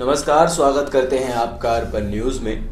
नमस्कार, स्वागत करते हैं आपका अर्पण न्यूज़ में।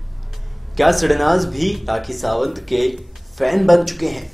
क्या सिडनाज भी राखी सावंत के फ़ैन बन चुके हैं?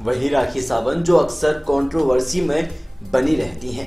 वही राखी सावंत जो अक्सर कंट्रोवर्सी में बनी रहती हैं।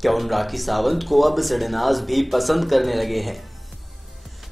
क्या उन राखी सावंत को अब सिडनाज भी पसंद करने लगे हैं?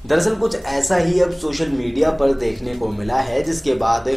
दरअसल कुछ ऐसा ही अब सोशल मीडिया पर देखने को मिला है, जिसके बाद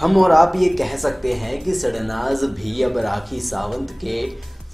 हम और आप ये कह सकते हैं कि सडनाज भी अब राखी सावंत के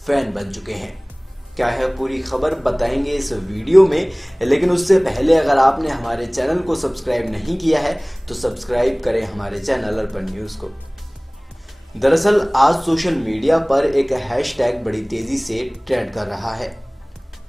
फ़ैन बन चुके हैं। क्या है पूरी खबर बताएँगे इस वीडियो में। लेकिन उससे पहले अगर आपने हमारे चैनल को सब्सक्राइब नहीं किया है तो सब्सक्राइब करें हमारे चैनल अर्पण न्यूज़ को। दरअसल, आज सोशल मीडिया पर एक हैशटैग बड़ी तेज़ी से ट्रेंड कर रहा है।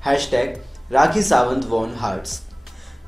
Hashtag, Rakhi Sawant won hearts.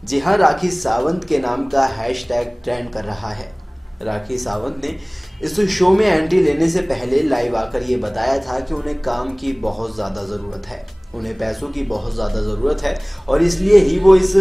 जी हाँ राखी सावंत के नाम का हैशटैग ट्रेंड कर रहा है। राखी सावंत ने इस शो में एंट्री लेने से पहले लाइव आकर ये बताया था कि उन्हें काम की बहुत ज़्यादा ज़रूरत है। उन्हें पैसों की बहुत ज़्यादा ज़रूरत है और इसलिए ही वो इस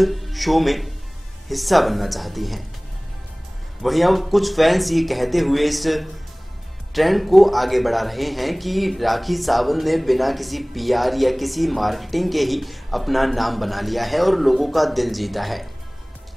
शो में हिस्सा बनना चाहती हैं। वहीं अब कुछ फैंस ये कहते हुए इस ट्रेंड को आगे बढ़ा रहे हैं कि राखी सावंत ने बिना किसी पीआर या किसी मार्केटिंग के ही अपना नाम बना लिया है और लोगों का दिल जीता है।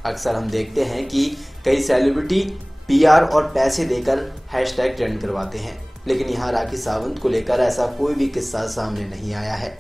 अक्सर हम देखते हैं कि कई सेलिब्रिटी पीआर और पैसे देकर हैशटैग ट्रेंड करवाते हैं। लेकिन यहाँ राखी सावंत को लेकर ऐसा कोई भी किस्सा सामने नहीं आया है।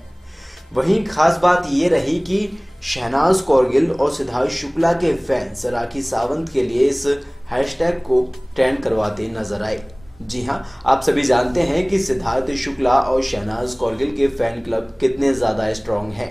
वहीं खास बात ये रही कि शहनाज कौरगिल और सिद्धार्थ शुक्ला के फैंस राखी सावंत के लिए इस हैशटैग को ट्रेंड करवाते नज़र आए। जी हाँ आप सभी जानते हैं कि सिद्धार्थ शुक्ला और शहनाज कौरगिल के फ़ैन क्लब कितने ज़्यादा स्ट्रॉन्ग हैं।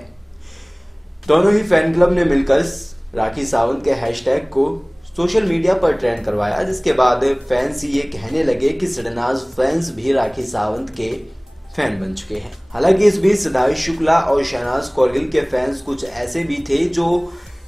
दोनों ही फ़ैन क्लब ने मिलकर राखी सावंत के हैशटैग को सोशल मीडिया पर ट्रेंड करवाया, जिसके बाद फैंस ये कहने लगे कि सिडनाज फैंस भी राखी सावंत के फ़ैन बन चुके हैं। हालाँकि इस बीच सिद्धार्थ शुक्ला और शहनाज कौरगिल के फैंस कुछ ऐसे भी थे जो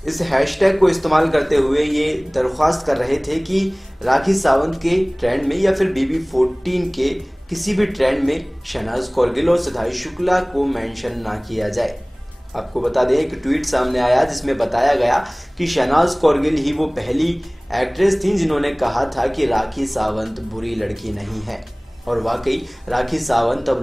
इस हैशटैग को इस्तेमाल करते हुए ये दरख्वास्त कर रहे थे कि राखी सावंत के ट्रेंड में या फिर बीबी फोर्टीन के किसी भी ट्रेंड में शहनाज कौरगिल और सिद्धार्थ शुक्ला को मेंशन ना किया जाए। आपको बता दें एक ट्वीट सामने आया जिसमें बताया गया कि शहनाज कौरगिल ही वो पहली एक्ट्रेस थी जिन्होंने कहा था कि राखी सावंत बुरी लड़की नहीं है। और वाकई राखी सावंत अब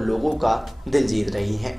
लोगों का दिल जीत रही हैं।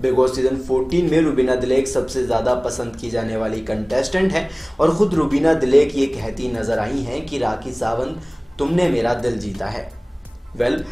बिग बॉस सीज़न 14 में रुबीना दिलेक सबसे ज़्यादा पसंद की जाने वाली कंटेस्टेंट है और खुद रुबीना दिलेक ये कहती नज़र आई हैं कि राखी सावंत तुमने मेरा दिल जीता है। वेल well,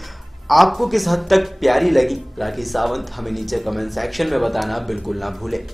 आपको किस हद तक प्यारी लगी? राखी सावंत, हमें नीचे कमेंट सेक्शन में बताना बिल्कुल ना भूलें।